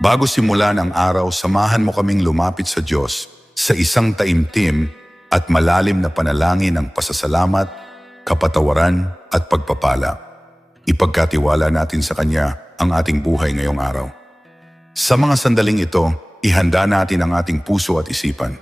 Bago simulan ang araw, samahan mo kaming lumapit sa Diyos sa isang taimtim at malalim na panalangin ng pasasalamat, kapatawaran at pagpapala. Ipagkatiwala natin sa Kanya ang ating buhay ngayong araw. Sa mga sandaling ito, ihanda natin ang ating puso at isipan.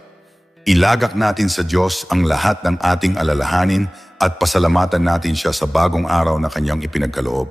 Ilagak natin sa Diyos ang lahat ng ating alalahanin at pasalamatan natin siya sa bagong araw na Kanyang ipinagkaloob.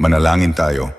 Manalangin tayo.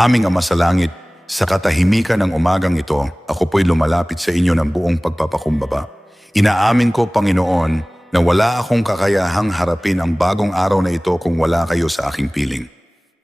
Aming Ama sa Langit, sa katahimikan ng umagang ito, ako po'y lumalapit sa inyo ng buong pagpapakumbaba. Inaamin ko, Panginoon, na wala akong kakayahang harapin ang bagong araw na ito kung wala kayo sa aking piling.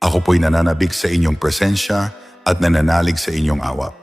Ako po'y nananabik sa inyong presensya at nananalig sa inyong awa.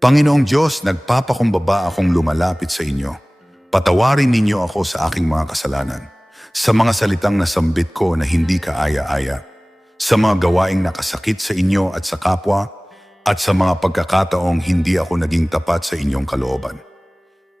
Panginoong Diyos, nagpapakumbaba akong lumalapit sa inyo. Patawarin ninyo ako sa aking mga kasalanan. Sa mga salitang nasambit ko na hindi kaaya-aya. Sa mga gawaing nakasakit sa inyo at sa kapwa, at sa mga pagkakataong hindi ako naging tapat sa inyong kalooban.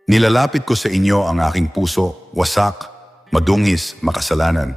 Nilalapit ko sa inyo ang aking puso, wasak, madungis, makasalanan.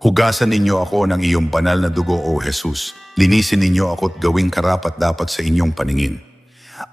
Hugasan ninyo ako ng iyong banal na dugo, O Jesus. Linisin ninyo ako at gawing karapat dapat sa inyong paningin.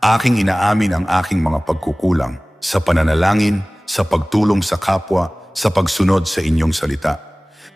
Aking inaamin ang aking mga pagkukulang sa pananalangin, sa pagtulong sa kapwa, sa pagsunod sa inyong salita.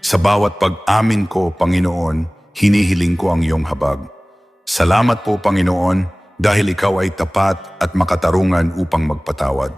Sa bawat pag-amin ko, Panginoon, hinihiling ko ang iyong habag. Salamat po, Panginoon, dahil ikaw ay tapat at makatarungan upang magpatawad.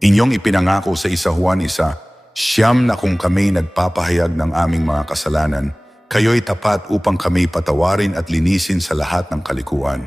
Inyong ipinangako sa isa Juan isa, siyam na kung kami nagpapahayag ng aming mga kasalanan, kayo'y tapat upang kami patawarin at linisin sa lahat ng kalikuan.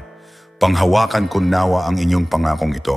Panghawakan ko nawa ang inyong pangakong ito.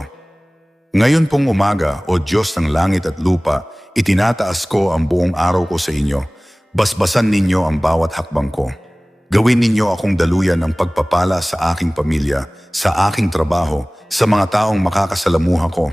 Ngayon pong umaga, O Diyos ng langit at lupa, itinataas ko ang buong araw ko sa inyo. Basbasan ninyo ang bawat hakbang ko. Gawin ninyo akong daluyan ng pagpapala sa aking pamilya, sa aking trabaho, sa mga taong makakasalamuha ko.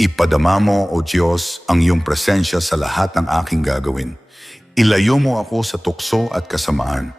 Ipadama mo, O Diyos, ang iyong presensya sa lahat ng aking gagawin. Ilayo mo ako sa tukso at kasamaan.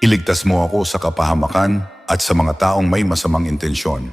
Iligtas mo ako sa kapahamakan at sa mga taong may masamang intensyon.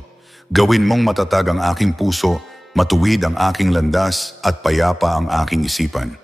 Gawin mong matatag ang aking puso, matuwid ang aking landas at payapa ang aking isipan.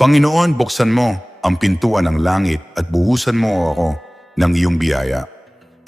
Panginoon, buksan mo ang pintuan ng langit at buhusan mo ako ng iyong biyaya.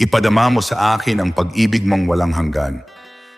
Ipadama mo sa akin ang pag-ibig mong walang hanggan.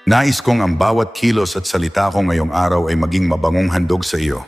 Nais kong ang bawat kilos at salita ko ngayong araw ay maging mabangong handog sa iyo.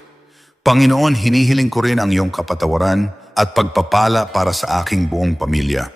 Panginoon, hinihiling ko rin ang iyong kapatawaran at pagpapala para sa aking buong pamilya.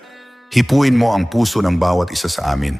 Hipuin mo ang puso ng bawat isa sa amin.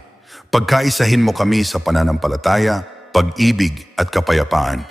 Pagkaisahin mo kami sa pananampalataya, pag-ibig at kapayapaan.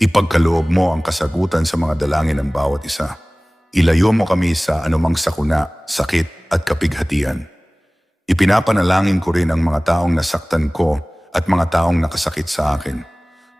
Ipagkaloob mo ang kasagutan sa mga dalangin ng bawat isa. Ilayo mo kami sa anumang sakuna, sakit at kapighatian. Ipinapanalangin ko rin ang mga taong nasaktan ko at mga taong nakasakit sa akin.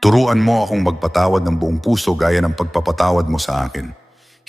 Turuan mo akong magpatawad ng buong puso gaya ng pagpapatawad mo sa akin.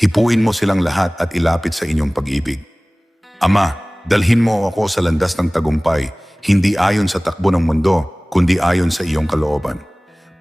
Hipuin mo silang lahat at ilapit sa inyong pag-ibig. Ama, dalhin mo ako sa landas ng tagumpay, hindi ayon sa takbo ng mundo, kundi ayon sa iyong kalooban.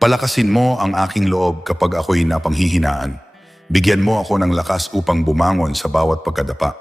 Palakasin mo ang aking loob kapag ako'y napanghihinaan. Bigyan mo ako ng lakas upang bumangon sa bawat pagkadapa.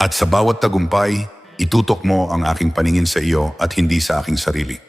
At sa bawat tagumpay, itutok mo ang aking paningin sa iyo at hindi sa aking sarili.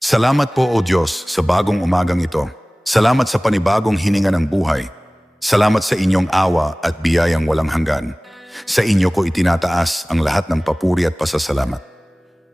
Salamat po o Diyos sa bagong umagang ito. Salamat sa panibagong hininga ng buhay. Salamat sa inyong awa at biyayang walang hanggan. Sa inyo ko itinataas ang lahat ng papuri at pasasalamat.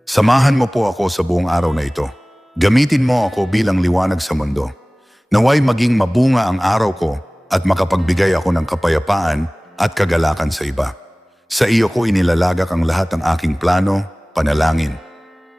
Samahan mo po ako sa buong araw na ito. Gamitin mo ako bilang liwanag sa mundo. Naway maging mabunga ang araw ko at makapagbigay ako ng kapayapaan at kagalakan sa iba. Sa iyo ko inilalagak ang lahat ng aking plano, panalangin,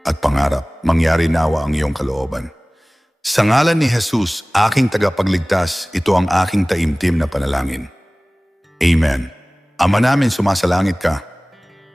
at pangarap. Mangyari nawa ang iyong kalooban. Sa ngalan ni Jesus, aking tagapagligtas, ito ang aking taimtim na panalangin. Amen. Ama namin sumasalangit ka.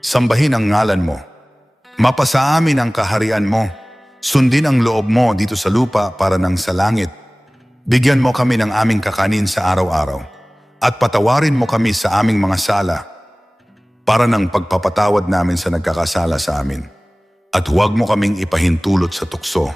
Sambahin ang ngalan mo. Mapasa amin ang kaharian mo. Sundin ang loob mo dito sa lupa para nang sa langit. Bigyan mo kami ng aming kakanin sa araw-araw. At patawarin mo kami sa aming mga sala para ng pagpapatawad namin sa nagkakasala sa amin. At huwag mo kaming ipahintulot sa tukso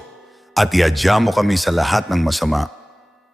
at iadya mo kami sa lahat ng masama.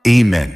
Amen.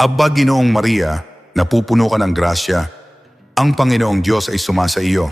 Abba Ginoong Maria, napupuno ka ng grasya, ang Panginoong Diyos ay sumasa iyo.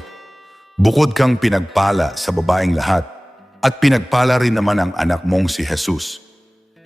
Bukod kang pinagpala sa babaeng lahat, at pinagpala rin naman ang anak mong si Jesus.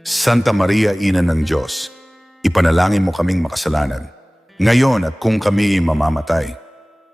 Santa Maria, Ina ng Diyos, ipanalangin mo kaming makasalanan, ngayon at kung kami mamamatay.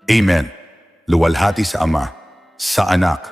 Amen. Luwalhati sa Ama, sa Anak,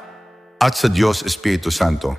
at sa Diyos Espiritu Santo,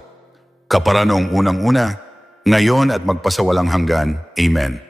kapara noong unang-una, ngayon at magpasawalang hanggan. Amen.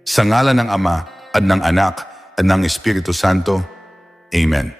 Sa ngalan ng Ama at ng Anak at ng Espiritu Santo. Amen.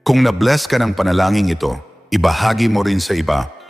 Kung na-bless ka ng panalangin ito, ibahagi mo rin sa iba